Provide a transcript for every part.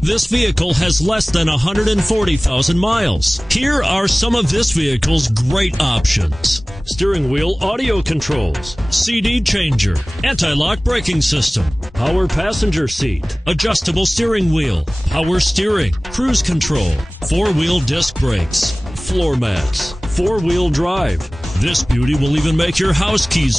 This vehicle has less than 140,000 miles. Here are some of this vehicle's great options. Steering wheel audio controls, CD changer, anti-lock braking system, power passenger seat, adjustable steering wheel, power steering, cruise control, four-wheel disc brakes, floor mats, four-wheel drive. This beauty will even make your house keys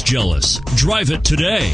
jealous. Drive it today.